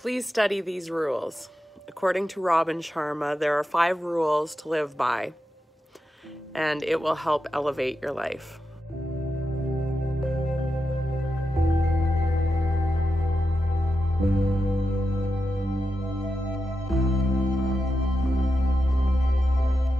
Please study these rules. According to Robin Sharma, there are five rules to live by, and it will help elevate your life.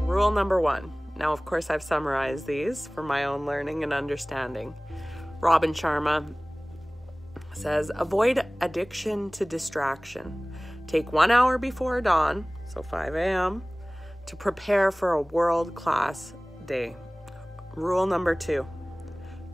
Rule number one. Now, of course, I've summarized these for my own learning and understanding. Robin Sharma says avoid addiction to distraction. Take one hour before dawn, so 5 a.m., to prepare for a world class day. Rule number two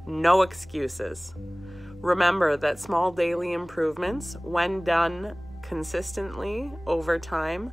no excuses. Remember that small daily improvements, when done consistently over time,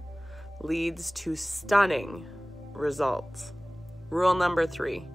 leads to stunning results. Rule number three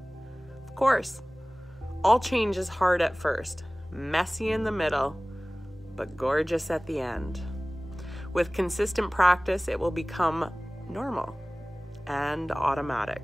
of course, all change is hard at first, messy in the middle, but gorgeous at the end. With consistent practice, it will become normal and automatic.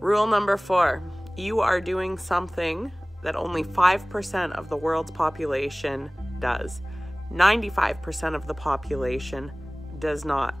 Rule number four you are doing something that only 5% of the world's population does. 95% of the population does not.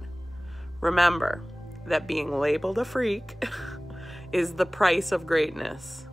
Remember that being labeled a freak is the price of greatness.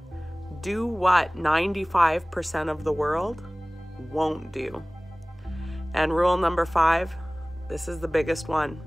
Do what 95% of the world won't do. And rule number five this is the biggest one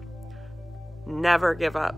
never give up.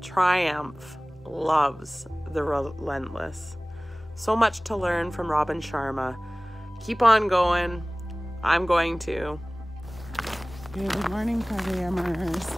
Triumph loves the relentless. So much to learn from Robin Sharma. Keep on going. I'm going to. Good morning, Programmers.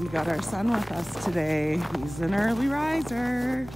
We got our son with us today. He's an early riser.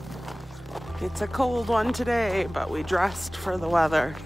It's a cold one today, but we dressed for the weather.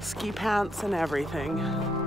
Ski pants and everything.